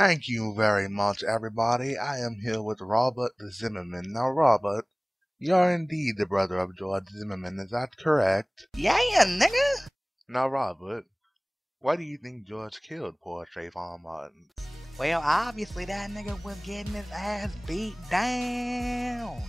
Thank you very much, everybody. I am here with Robert Zimmerman. Now, Robert, you're indeed the brother of George Zimmerman, is that correct? Yeah, nigga. Now, Robert, why do you think George killed poor Trayvon Martin? Well, obviously that nigga was getting his ass beat down.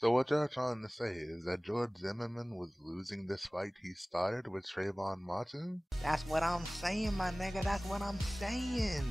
So what you're trying to say is that George Zimmerman was losing this fight he started with Trayvon Martin? That's what I'm saying, my nigga. That's what I'm saying.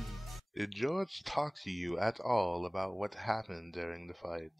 Did George talk to you at all about what happened during the fight?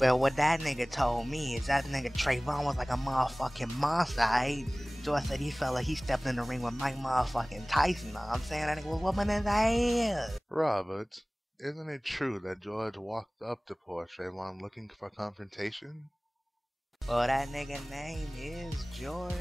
Well, what that nigga told me is that nigga Trayvon was like a motherfucking monster, right? George said he felt like he stepped in the ring with Mike motherfucking Tyson, know what I'm saying? That nigga was whooping his ass. Robert, isn't it true that George walked up to poor Trayvon looking for confrontation? Well, that nigga name is George.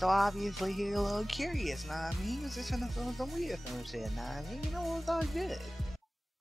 So obviously he's a little curious, nah I mean? He was just trying to throw some weird some shit, nah I mean? You know, it's all good.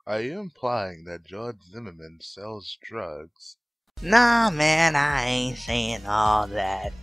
Are you implying that George Zimmerman sells drugs? Nah, man, I ain't saying all that.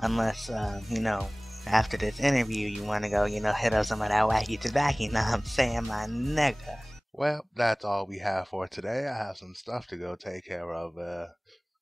Unless, uh, you know, after this interview you wanna go, you know, hit up some of that wacky tobacco, know I'm saying, my nigga. Well, that's all we have for today. I have some stuff to go take care of, uh,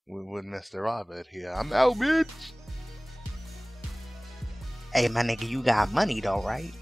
with Mr. Robert here. I'm out, bitch! Hey, my nigga, you got money though, right?